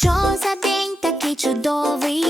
Що за день такий чудовий,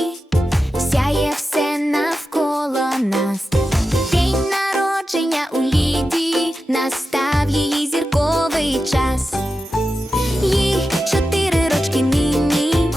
сяє все навколо нас. День народження у Лідії, настав її зірковий час. Їй чотири рочки нині.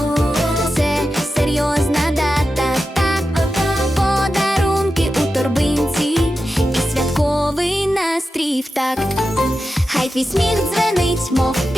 Це серйозна дата. Так, подарунки у торбинці і святковий настрій в такт. Хай твій сміх дзвенить, мов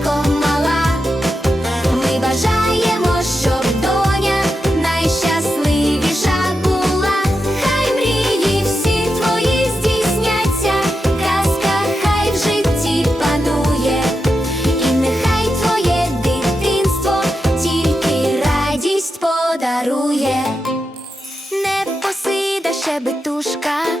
Непосида шебетушка,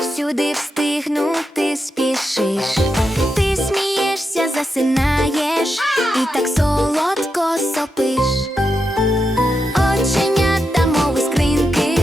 всюди встигнути спішиш. Ти смієшся, засинаєш і так солодко сопиш. Оченята, мов іскринки,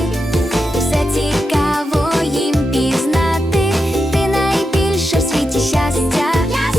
все цікаво їм пізнати. Ти найбільше в світі щастя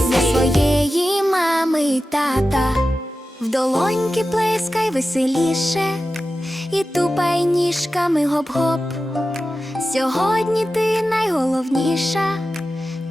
для своєї мами й тата. В долоньки плескай веселіше і тупай ніжками гоп-гоп. Сьогодні ти найголовніша,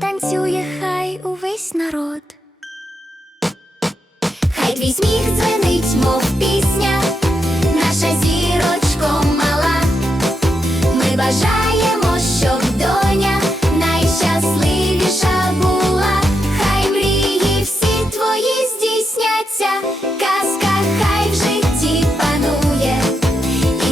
танцює хай увесь народ. Хай твій сміх дзвенить,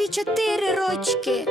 Тобі чотири рочки.